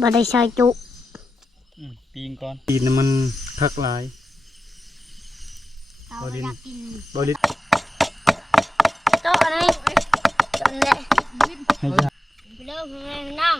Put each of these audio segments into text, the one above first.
บ่ได้ใส่จุอืมปีงก่อนปีนน่ะมันคักหลายเราบ่ดินอยากกินบริษโต๊ะอันนี้จนเลยให้ยาไปเริ่มให้นั่ง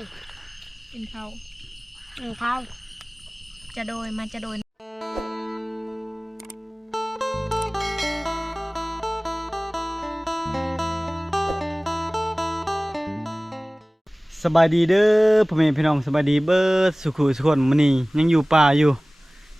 กินเขาวนั่งข้าวจะโดยมันจะโดย สบายดีเด้อพ่อแม่พี่น้องสบายดีเบิดสุขุสุขนมนียังอยู่ป่าอยู่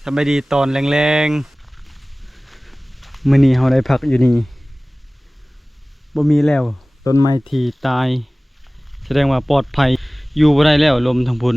สบายดีตอนแรงๆมื้อนี้เฮาได้พักอยู่นี่บ่มีแล้วต้นไม้ที่ตาย แสดงว่าปลอดภัยอยู่บ่ได้แล้วลมทางพุน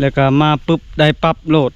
แล้วก็มาปึ๊บได้ปั๊บโหลด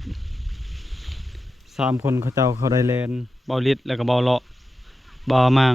สามคนเขาเจ้าเขาได้แลนเบาลิดแล้วก็เบาเลาะเบามาง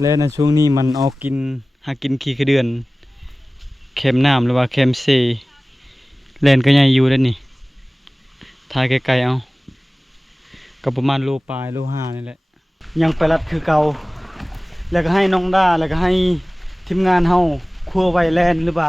และในช่วงนี้มันเอากิน หากินขี้กระเดือนเข็มน้ำหรือว่าเข็มเซแลนก็ใหญ่อยู่แล้วนี่ทายไกลๆเอาก็ประมาณโลปลายโลห้านี่แหละ ยังไปรัดคือเกาแล้วก็ให้น้องด้าแล้วก็ให้ทีมงานเฮาครัวไวแลนหรือว่า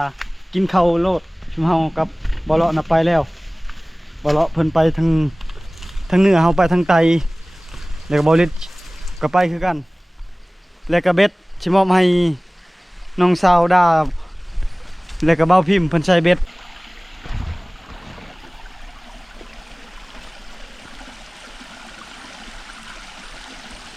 กินข้าวโลดชุมเฮากับบอเลาะน่ะไปแล้วบอเลาะเพิ่นไปทางทางเหนือเฮาไปทางใต้แล้วก็บอลิดก็ไปคือกัน แล้วก็เบ็ดชิมอบให้ น้องสาวดาแล้วก็เบ้าพิมพ์เพิ่นใช้เบ็ด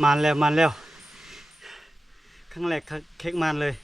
มานแล้วมานแล้วครั้งแรกเค้กมานเลย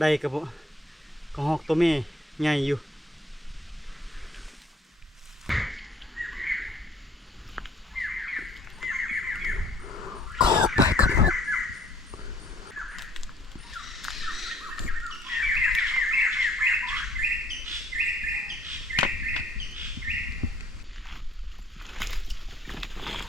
ได้กับกับหอกตัวแม่ใหญ่อยู่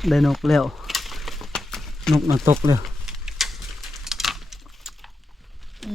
ได้นกแล้ว นกน่ะตกแล้ว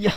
ยะ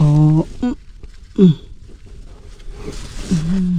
อ๋ออืมอืมอืม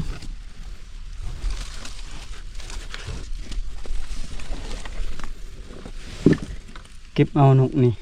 เก็บเอานกนี่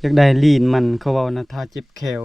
อยากได้ลีนมันเขาเว้านะถ้าเจ็บแขว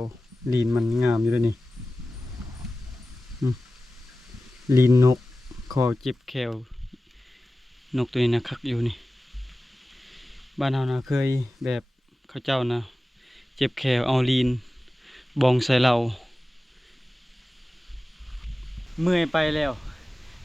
ลีนมันงามอยู่ด้วยนี่ลีนนกเขาเว้าเจ็บแขวนกตัวนี้นะคักอยู่นี่ บ้านเฮานะเคยแบบเขาเจ้านะเจ็บแขวเอาลีน บองใส่เรา เมื่อยไปแล้ว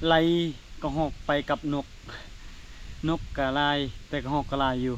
ไล่กระหอกไปกับนก นกกระลาย แต่กระหอกกระลายอยู่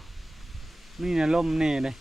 นี่นะลมแน่เลย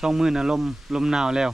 สองมือนะลมลมหนาวแล้ว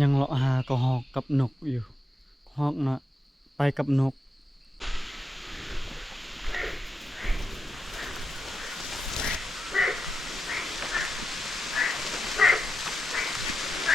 ยังเลาะหากระหอกกับนกอยู่หอกนะไปกับนก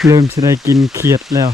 เริ่มจะได้กินเขียดแล้ว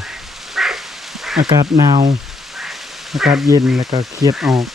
อากาศหนาว อากาศเย็นแล้วก็เขียดออก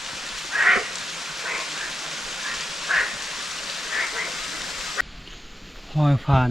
หอยฟาน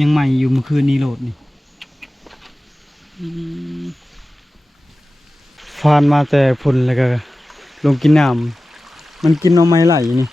ยังใหม่อยู่เมื่อคืนนี้โหลดนี่ฟานมาแต่พุ่นแล้วก็ ลงกินน้ำมันกินน่อไม้ไหลนี่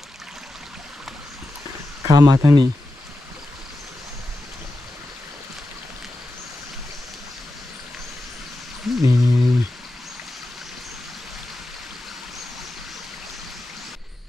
ข้ามาทางนี้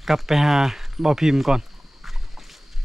ก ลับไปหาบ่อพิมพ์ก่อน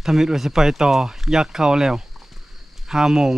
ทำมิดว่าจะไปต่อยักเข้าแล้วห้าโมง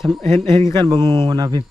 สำเห็นเห็นกันบ่งูนะพิมพ์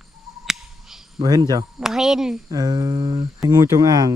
บ่เห็นเจ้าบ่เห็นเอองูจงอ่าง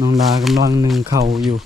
น้องดากำลังหนึ่งเข่าอยู่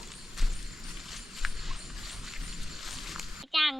จัง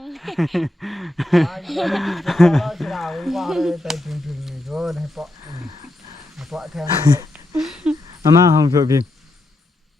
อามาห้องช่วยพิมพ์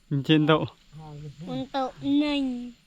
พิมพ์เช่นโตะมันโตหนึ่ง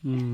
อืม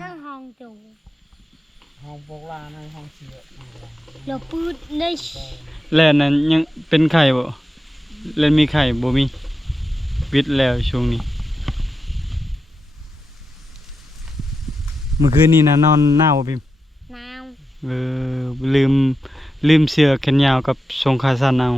ทั้งห้องจูห้องโบราณห้องเสียเราพูดได้ แล้วนั้นยังเป็นไข่บ่แล้วมีไข่บ่มี วิทย์แล้วช่วงนี้ เมื่อคืนนี้นะนอนหน้าบ่พิมพ์น้เออลืมลืมเสื้อแขนยาวกับทรงขาสั้นเอา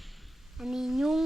ำอันนี้ยุง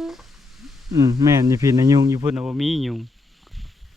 อืมแม่นอยู่พี่นะยุงอยู่พุ่นน่ะบ่มียุง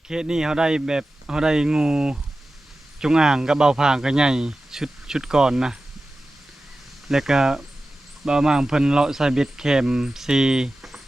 เคสนี้เขาได้แบบเขาได้งูจงอ่างกับเบาพางก็ใหญ่ชุดชุดก่อนนะแล้วก็เบามางเพิ่นเลาะใส่เบ็ดแคมซี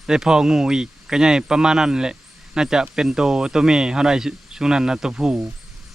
ได้พองูอีก ก็ใหญ่ประมาณนั้นแหละ น่าจะเป็นโตวตัวแม่เขาได้ช่วงนั้นนะตัวผู้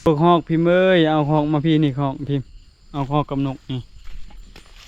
พวกหอกพิมพ์เอ้ยเอาหอกมาพี่นี่หอกพิมพ์เอาหอกกับนกนี่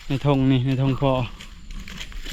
ในธงนี่ในธงพอ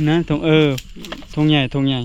นะธงเออธงใหญ่ธงใหญ่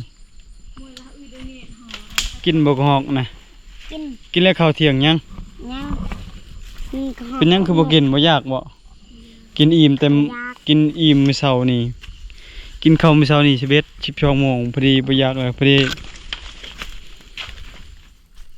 กินบกหอกนะกินกินแล้วข้าวเที่ยงยังยังเป็นหยังคือบ่กินบ่อยากบ่กินอิ่มเต็มกินอิ่มมื้อเช้านี่ กินข้าวมื้อเช้านี่11 12โมงพอดีบ่อยากเลยพอดี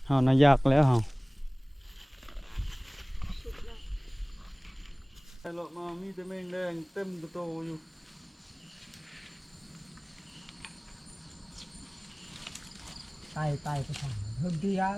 เฮาน่ะอยากแล้วเฮาไปหลอกมามีแต่แมงแดงเต็มโตอยู่ไต่ไต่ไปทางเพิ่มที่ยา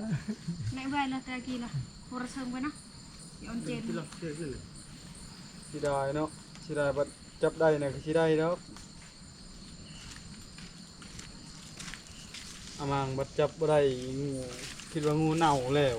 แม่ไว้ละแต่กี้ละโทรศัพท์ไว้นะเดี๋ยวออนเจนสิได้เนาะสิได้บัดจับได้น่ะก็สิได้แล้ว อามังบัดจับบ่ได้งูคิดว่างูเน่าแล้ว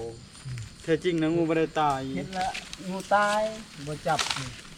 แท้จริงนะงูบ่ได้ตายคิดละงูตายบ่จับ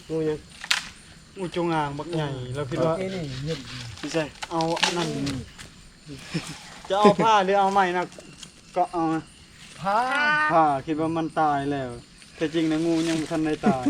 งูยังงูจงอางบักใหญ่เราคิดว่าเอ้นี่เห็นไม่ใช่เอาอันนั่นจะเอาผ้าหรือเอาไม้นะก็เอานะผ้าผ้าคิดว่ามันตายแล้วแต่จริงนะงูยังบ่ทันได้ตาย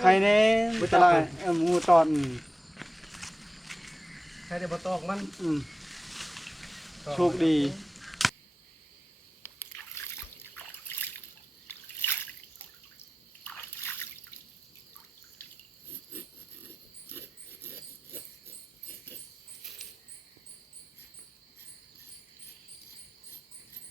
ใครแน่บ่ตายเอองูตอดอืมใครจะบ่ตอกมัน อืม โชคดี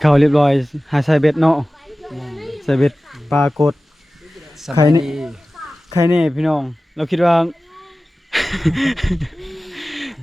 เข้าเรียบร้อยหาใส่เบ็ดเนาะใส่เบ็ดปลากดใครนี่ใครแน่พี่น้อง เราคิดว่า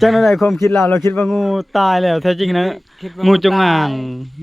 จังได๋ความคิดเรา เราคิดว่างูตายแล้วแท้จริงนะ คิดว่างูจงอาง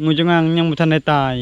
งูจงอางยังบ่ทันได้ตาย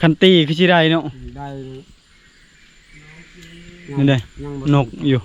คันตีคือสิได้เนาะ ได้นี่เด้ยังบ่นกอยู่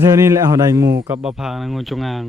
แถวๆนี้แหละเขาได้งูกับบ่พางนะงูจงอาง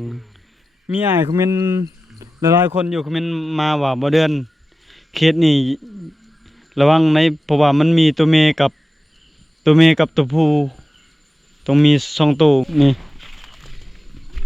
มีอ้ายคอมเมนต์หลายๆคนอยู่คอมเมนต์มาว่าบ่เดือนเคสนี้ระวังในเพราะว่ามันมีตัวเมกับตัวเมกับตัวผู้ต้องมีสองตัวนี่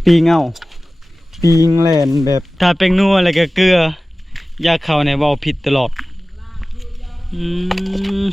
ปีเงาปีงแลนแบบถ้าเป็นนัวอะไรก็เกลือยากเข้าในเว้าผิดตลอดอืม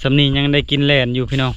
สำนียังได้กินแลนอยู่พี่น้อง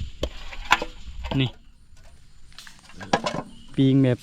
ปีงแบบ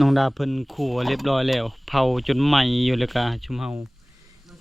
น้องดาเพิ่นขัวเรียบร้อยแล้ว เผาจนใหม่อยู่แล้วก็ชุมเฮา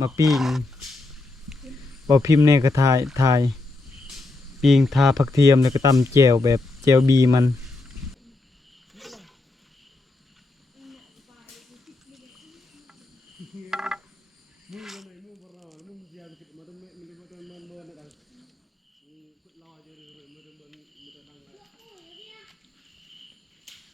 มาปิงบ่พิมพ์เนี่ยก็ทายทายปิงทาผักเทียมแล้วก็ตำแจวแบบแจวบีมัน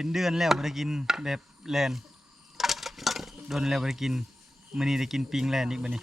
เป็นเดือนแล้วบ่ได้กินแบบแลนโดนแล้วบ่ได้กินมื้อนี้ได้กินปิงแลนอีกบัดนี้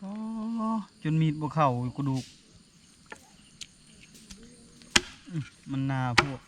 โอ้จนมีดบ่เข้ากระดูก มันหนาพวก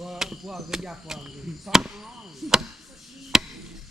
ว่าว่าก็อยากว่าซอกอ้อ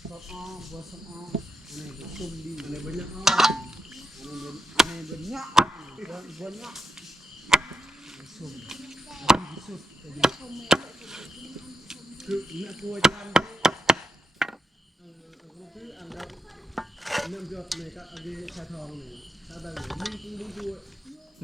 ซอกอ้อบัวซอกอ้ออันนี้เป็นตุ่มดีอันนี้เป็นยะอ้ออันนี้เป็นอันนี้เป็นยะบัวบัวยะสุ่มอันนี้ที่สุดคือเนี่ยกลัวจันเออก็คืออั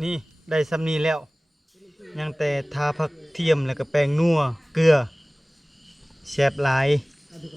นี่ได้ซ้ำนี้แล้ว ยังแต่ทาผักเทียมแล้วก็แป้งนัวเกลือแซบหลาย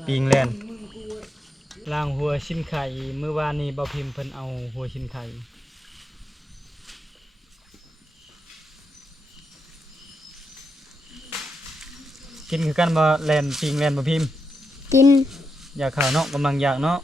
ปิงแลนด์ ล้างหัวชิ้นไข่เมื่อวานนี้บ่พิมพ์เพิ่นเอาหัวชิ้นไข่กินคือกันบ่แลนปิงแลนบ่พิมพ์ กิน อยากเข้าเนาะกำลังอยากเนาะ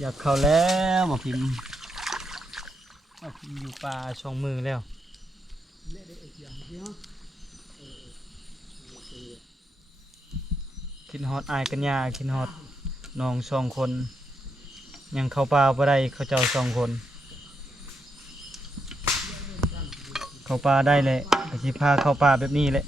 อยากเข้าแล้วบ่พิมพ์บ่พิมพ์อยู่ป่าช่องมือแล้วคิดฮอดอายกันยาคิดฮอด น้องสองคน ยังเข้าป่าบ่ได้เขาเจ้าสองคน เข้าป่าได้เลยก็สิพาเข้าป่าแบบนี้แหละ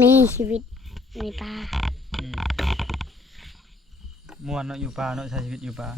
นี่ชีวิตในป่าอืมม่วนเนาะอยู่ป่าเนาะใช้ชีวิตอยู่ป่า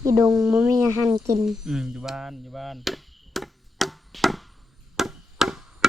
อยู่ดงบ่มีอาหารกินอืมอยู่บ้านอยู่บ้าน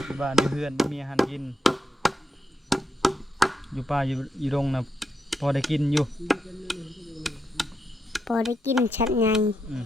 อยู่บ้านอยู่เพื่อนบ่มีอาหารกิน อยู่ป่าอยู่อยู่ดงนะพอได้กินอยู่พอได้กินชัดไงอืม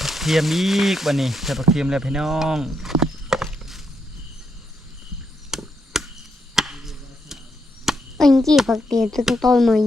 ผักเทียมอีกบันนี้ใส่ผักเทียมแล้วพี่น้องเอ็งจี้ผักเตียนซึ่งต้นมัน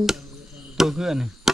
ตัวเพื่อนนี่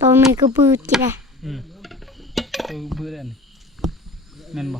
ต้นมันก็ปืดจ้ะอืมตัวเพื่อนนี่แม่นบ่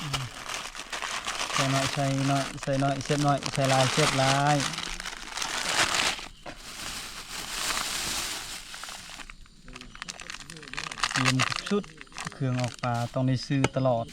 อืมใส่น้อยใส่น้อยใส่น้อยเสียบน้อยใส่หลายเสียบหลายเตรียมชุดเครื่องออกปลาต้องได้ซื้อตลอด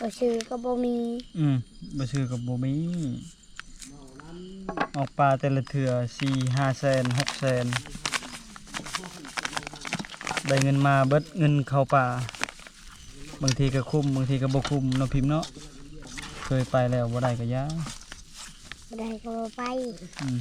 บ่ซื้อก็บ่มี อืมบ่ซื้อกับบ่มี ออกปลาแต่ละเถื่อสี่ห้าแสนหกแสนได้เงินมาเบิดเงินเข้าป่า บางทีก็คุ้มบางทีก็บ่คุ้มเนาะพิมพ์เนาะเคยไปแล้วบ่ได้ก็ยาได้ก็บ่ไปอืม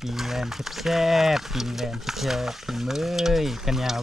ปีแลนแซ่บๆปีแลนแซ่บๆพิมพ์เอ้ยกันยาว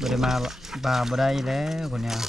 บ่ได้มาบาบ่ได้แล้วคนยาว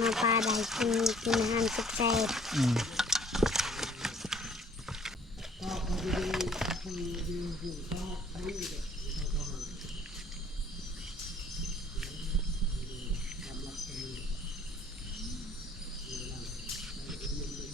มาปลาได้กินกินอาหารสุกใจอืม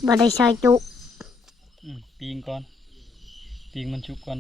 บ่ได้ซอยจุ อืมปีงก่อนปีงมันชุบก่อน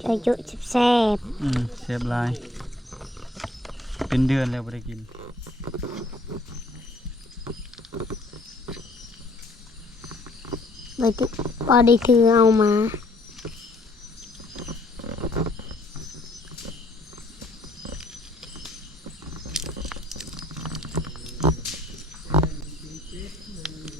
ใส่จุซอยจุแซ่บอืมเสียบหลาย เป็นเดือนแล้วบ่ได้กินๆบ่ได้บ่ได้ถือเอามา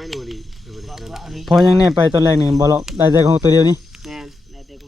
นี่ผมต้นไม้หนูดีดูดินั่นน่ะพอยังแน่ไปตอนแรกนี่บ่หรอกได้ใจของตัวเดียวนี่แม่นได้แต่กู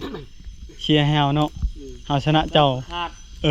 เชียร์ให้เฮาเนาะอืมเฮาชนะเจ้าคาดเอ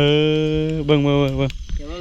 อเบิ่งเบิ่งเบิ่งเบิ่งเดี๋ยวว่า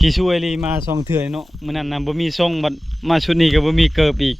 กี่ช่วยลีมาสองเถื่อเนาะมื้อนั้นน่ะบ่มีส่งบัดมาชุดนี้ก็บ่มีเกิบอีก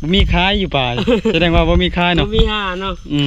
บ่มีขายอยู่ป่ายแสดงว่าบ่มีขายมัเนาะนมีหาเนาะอื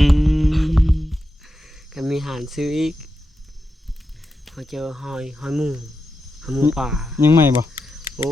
มกันมีหารซื้ออีกเขาเจอหอยหอยหมูหอยหมูป่า ยังใหม่บ่โอ้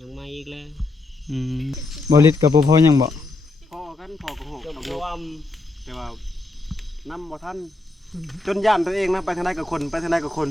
ยังมาอีกแล้ว อืมบ่ลิดก็บ่พอยังบ่พ่อกันพ่อก็หกกับว่าแต่ว่าน้ำบ่ท่านจนย่านตัวเองนะไปทางใดกับคนไปทางใดกับคน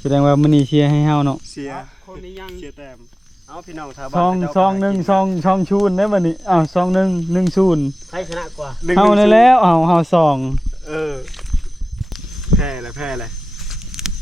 แสดงว่ามื้อนี้เชียร์ให้เฮาเนาะเสียคนนี้ยังเสียแต้มเอาพี่น้องชาวซบ้าองนซองหนึ่งซองซองชูนได้บัดนี้อ้าวซองหนึ่งหนึ่งชูนใครชนะกว่าหนึ่งเฮาหเลนึ่ยงแล้วเฮาเฮาซองเออแพ้เลยแพ้เลย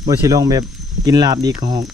บ่สิลองแบบกินลาบดีกของ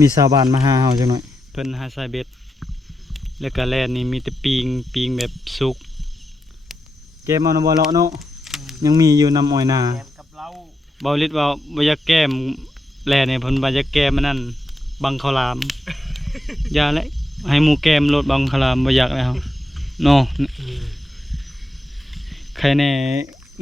มีชาวบ้านมาหาเฮาจังหน่อยเพิ่นหาใส่เบ็ด แล้วก็แล่นนี่มีแต่ปิงปิงแบบสุกแกมเอานำบ่เลาะเนาะยังมีอยู่นำอ้อยนาแกมกับเราเบาลิดว่าบ่อยากแก้มแล่นี่เพิ่นบ่อยากแก้มมันนั่นบังข้าวหลามอย่าเลยให้หมู่แก้มรถบังข้าวหลามบ่อยากแล้วเนาะใครแน่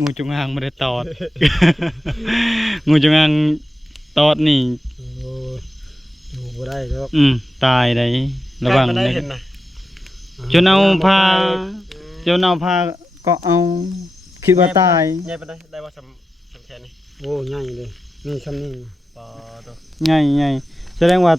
งูจงอางบ่ได้ตอด งูจงอางตอดนี่โอ้อยู่บ่ได้ครับอืมตายได้ระวังใกล้มาได้นะเห็นนะ จนเอาพาจนเอาพาก็เอาคิดว่าตายใหญ่ปานใดได้ว่าสำสำแค่นี้โอ้ใหญ่เลยนี่คำนี้ปอตัวใหญ่ใหญ่แสดงว่า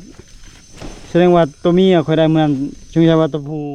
แสดงว่าตัวเมียค่อยได้เหมือนชงชายว่าตัวผู้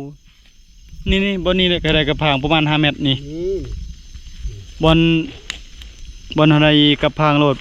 นี่นี่บนนี้เลยก็ได้กระพางประมาณ5เมตรนี่นี่บนบนอะไรกระพางโลด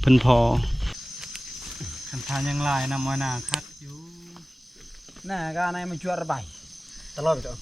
เพิ่นพอคันทานยังลายนำมานาคัดอยู่น่าก็นายมันชวนระบาย ตลอดจ้ะ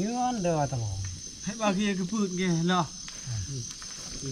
ยืนเด้อตลอดให้บาเคียคือพืชไงเหรอ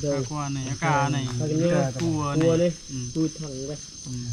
เด้อกว่าในอากาศในไปกันเยอะกลัวกลัวเลยอืมดูถังไปอืม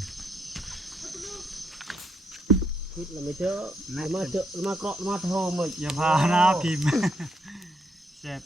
คิดแล้วไม่เจอมาเจอมาเกาะมาโทรหมดอย่าพาหน้าพิมพ์แซ่บ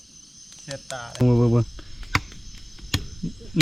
แซ่บตาเบิ่งเบิ่งเบิ่ง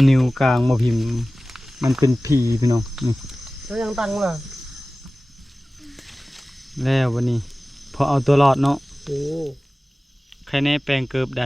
นิ้วกลางมาพิมพ์ มันเป็นผีพี่น้องนี่แล้วยังตังค์ล่ะแล้ววันนี้ พอเอาตัวรอดเนาะโอ้ใครแน่แปลงเกิบใด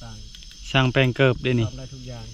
สั่งสร้างแปลงเกิบได้นี่ทำได้ทุกอย่าง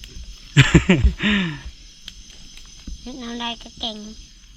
เฮ็ดน้ำได้ก็เก่ง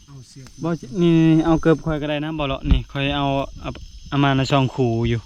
เอาเสียบบ่สินี่นี่เอาเกิบค่อยก็ได้นะบ่เลาะนี่ค่อยเอาเอาเอามาในช่องขู่อยู่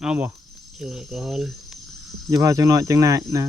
เอาบ่จังไงก่อนอย่าพาจังน้อยจังนายนะ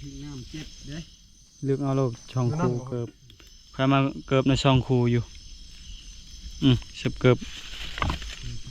ถึงน้ำเจ็บเด้เลือกเอาโลกช่องขู่เกิบค่อยมาเกิบในช่องขู่อยู่ อืมเสบเกิบ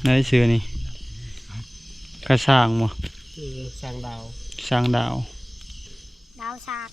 ในเสือนี่กระสร้างบ่อืมสร้างดาวสร้างดาว ดาวสาด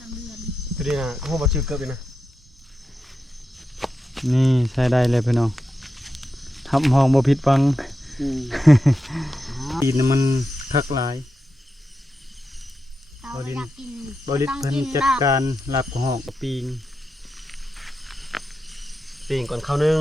ลำเรือนพอดีนะหัวบ่ชื่อเกือบเลยนะนี่ใช้ได้เลยพี่น้องทับห้องบ่ผิดหวังอืมดินมันคักหลายเราบรินอยากกินบริษต้องเพิ่นกินจัดดอกการหลับหอกกับปีง ปิ้งก่อนข้าวนึ่ง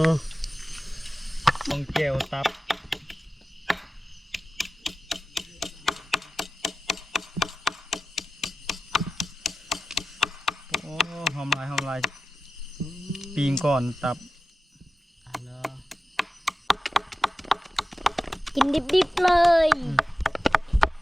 ต้องเกลตับโอ้หอมลายหอมลายปิ้งก่อนตับกินดิบๆเลย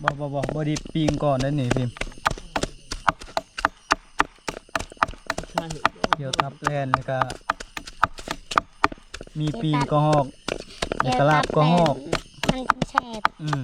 บอบอบอบอดีปิ้งก่อนได้หนิพิมเกี่ยวทับแลนแล้วก็ มีปีงก็หอกแล้วก็ลาบก็หอกมันแซ่บอืม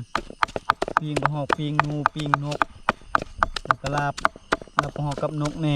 ปีงก็หอกปีงงูปีงนกแล้วก็ลาบลาบก็หอกกับนกแน่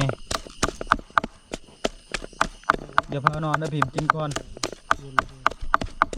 เดี๋ยวพานอนได้อพิมพ์กินก่อน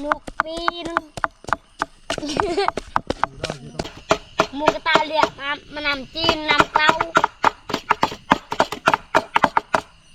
นกปีนหมูกระตายเหลือกน้ำมะนำจีนน้ำเต้า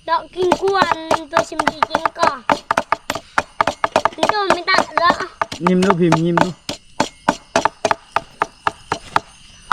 ดอกกินกวนตัวชิมดีกินก่อนนี่ตัวไม่ตัดแล้ว ยิ้มดูพิมพ์ยิ้มดู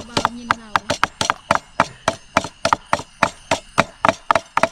เบายินเรา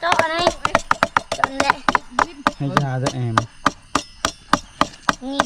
โต๊ะอะไรจนเลยให้ยาจะแอมนี่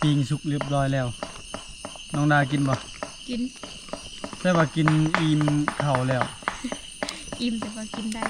ปีงสุกเรียบร้อยแล้ว น้องดากินบ่กินใช่ว่ากินอิ่มเข่าวแล้ว อิ่มแต่ว่ากินได้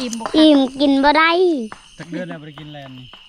อิ่มบกอิ่มกินบ่ได้จักเดือนแล้วไปกินแลนนี่ค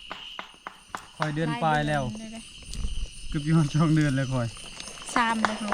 อยเดือนปลายแล้วเยเกือบอยู่ช่องเดือนเลยคอย สามเลยเขา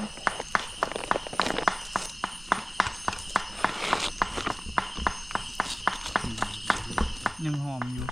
ยังหอมอยู่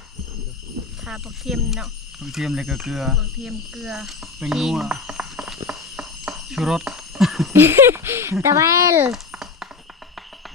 ทาผักเทียมเนาะต้องเทียมเลยก็เกลือผักเทียมเกลือ เป็นนัวชูรสตะเวล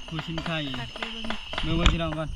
ผู้ชิ้นไข่ตักเลยเบิ่งเมื่อวันที่ลองก่อน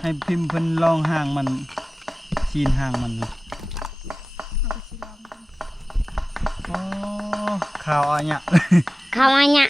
ให้พิมพ์เพิ่นลองห่างมันชีนห่างมัน ข่าวอะเนี่ยเข้ามาเนี่ย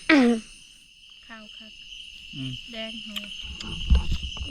ข้าวคักอืมแดงแฮ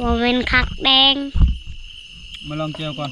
ว่าเป็นคักแดง มาลองเจียวก่อน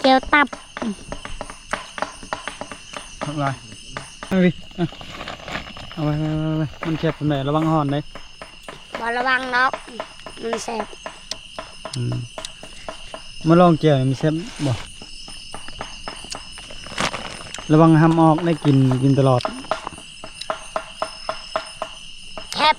เกี๊ยวตับทำลายเอาดิอะเอาไว้ไว้ไว้ไว้มันแคบเป็นไหนระวังหอนเลยบอระวังนกมันแสบอืม มาลองเจียวมีแซ่บบ่ระวังห้ามออกได้กินกินตลอดแคบ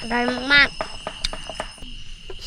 อร่อยมาก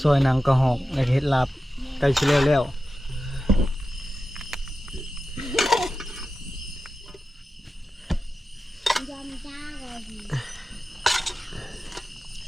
ซอยหนังกระหอกแล้วก็เฮ็ดลาบใกล้ชิแล้วแล้ว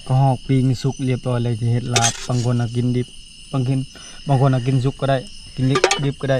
กระหอกปิ้งสุกเรียบร้อยเลยที่เฮ็ดลาบ บางคนเอากินดิบ บางคนบางคนเอากินสุกก็ได้ กินดิบดิบก็ได้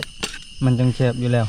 มันจังแซ่บอยู่แล้ว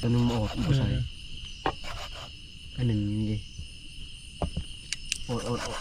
ตัวนุ่มอดบ่ใส่อันหนึ่งนี่อดอดอด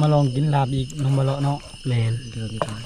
มาลองกินลาบอีกน้องบะเลาะเนาะแมนเดินตาย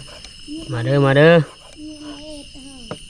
มาเด้อมาเด้อ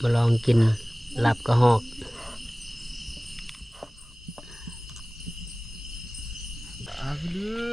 มาลองกินหลับกระหอก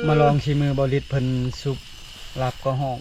มาลองชิมือบริษเพิ่นสุกลาบกระหอก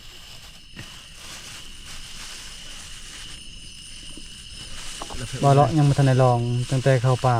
บะเลาะยังบ่ทันได้ลองตั้งแต่เข้าป่า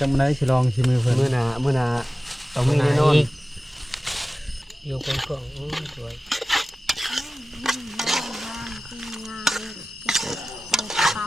จังบ่ได้สิลองชิมือเพิ่นเมื่อหนาเมื่อหนาต้องมีแน่นอนอีกยกเป็นกล่องโอ้ยสวยเป่า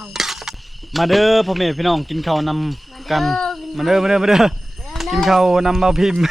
มาเด้อพ่อแม่พี่น้องกินข้าวนำกันมาเด้อมาเด้อมาเด้อกินข้าวนำเบาพิมพ์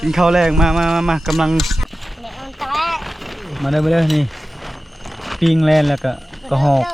กินข้าวแรงมามามามากำลังเดี๋ยวมันจะแวะมาเด้อมาเด้อนี่ปิ้งแลนแล้วก็กระหอก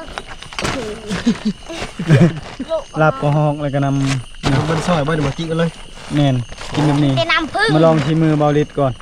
ลาบกระหอกแล้วก็นำน้ำมันซอยบ่ได้มากินกันเลยแน่นกินแบบนี้ เป็นน้ำผึ้งมาลองชิมือเบาลิดก่อน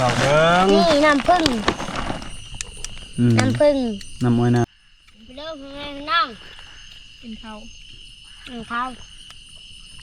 ลองเบิ่งนี่น้ำผึ้งอืมน้ำผึ้งน้ำอ้อยนะไปเริ่มยังไงน้องกินข้าวน้องเขา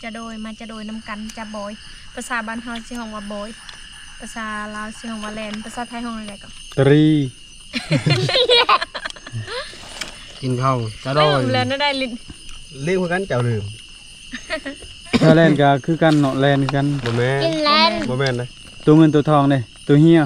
จะโดยมาจะโดยน้ำกันจะบอย ภาษาบ้านเฮาสิห้องว่าบอย ภาษาลาวสิห้องว่าแลนภาษาไทยห้องอะไรก็ตรี กินข้าวจะดไม่อยลืมแลนได้ลิ้นเลี้ยงคือกันเจ้าลืมถ้าแลนก็คือกันเนาะแลนคือกันบ่แม่นกินแลนบ่แม่นเลยตัวเงินตัวทองเลยตัวเฮีย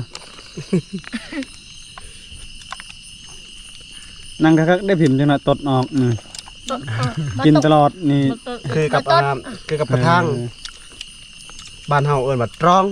นั่งคักๆได้พิมพ์จังหน่อยตดออกอืมตดออกกินตลอดนี่บ่ตดคือกับอ่าคือกับกระทั่งเออบ้านเฮาเอิ้นว่าตรอง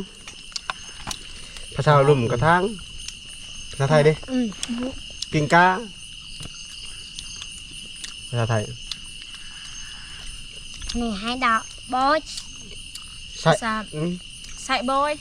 ภาษาลุ่มกระทั่งภาษาไทยเด้อืมปิงกา ภาษาไทย นี่ให้ดอกบอสบภาษาใส่บอย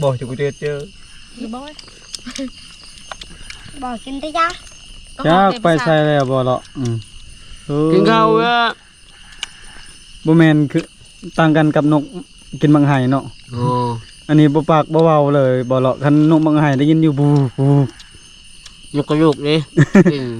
บอกจะกูเจอเจออีบอยบอกกินได้จ้ะจากไปใส่แล้วบ่เลาะอืมเออกินข้าวเว้ยบ่แม่นคือต่างกันกับนกกินบางไห้เนาะ โอ้อันนี้บ่ปากบ่เว้าเลยบ่เลาะคันนกบางไห้ได้ยินอยู่บูบูนกกระลูกนี่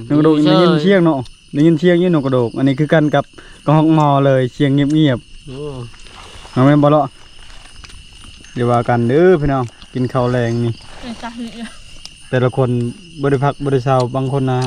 นกกระโดกได้ยินเสียงเนาะ ได้ยินเสียงอยู่นกกระโดก อันนี้คือกันกับกระฮอกงอเลยเสียงเงียบโอ้ๆเอาแม่นบ่เลาะเดี๋ยวว่ากันเด้อพี่น้องกินข้าวแรงนี่จ้ะแต่ละคนบ่ได้พักบ่ได้เช้าบางคนนะ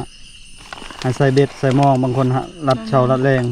ให้ใส่เบ็ดใส่หม้อางบางคนฮะรัดเช้ารัดแรง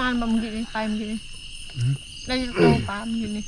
นานบ่มึงกินนี่ไปมึงกินนี่ได้จะโตปลามึงกินนี่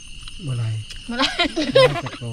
บ่ไรมาได้จะโต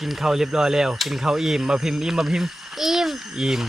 กินข้าวเรียบร้อยแล้ว กินข้าวอิ่มบ่พิมพ์อิ่มบ่พิมพ์อิ่มอิ่ม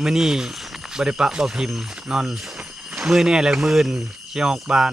มื้อนี้บ่ได้ปะบ่พิมพ์นอนมื้อแน่แล้วมื้อนสิออกบ้าน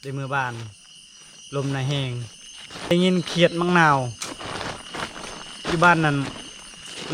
ได้มื้อบ้าน ลมน่ะแห้งได้ยินเขียดมังนาวอยู่บ้านนั้น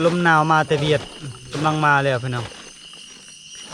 ลมหนาวมาแต่เวียดกำลังมาแล้วพี่น้อง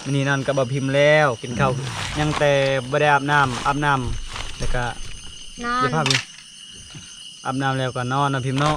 มื้อนี้นอนกับบ่พิมพ์แล้วกินข้าวยังแต่บ่ได้อาบน้ำอาบน้ำแล้วก็นอเดี๋ยนวภาพนี้อาบน้ำแล้วก็นอนนะพิมพ์เนาะ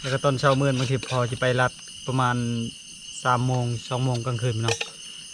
แล้วก็ตอนเช้ามืดบางทีพอจะไปรัดประมาณ สามโมงสองโมงกลางคืนพี่น้อง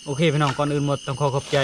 โอเคพี่น้องก่อนอื่นหมดต้องขอขอบใจ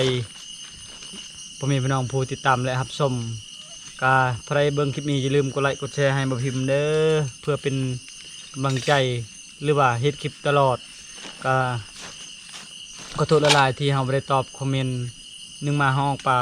พ่อแม่พี่น้องผู้ติดตามและรับชมก็ใครเบิ่งคลิปนี้อย่าลืมกดไลค์กดแชร์ให้มาพิมพ์เด้อเพื่อเป็นกำลังใจหรือว่าเฮ็ดคลิปตลอดก็ขอโทษละลายที่เราไม่ได้ตอบคอมเมนต์หนึ่งมาห้องปลา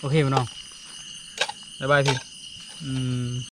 โอเคพี่น้องบ๊ายบายพี่อืม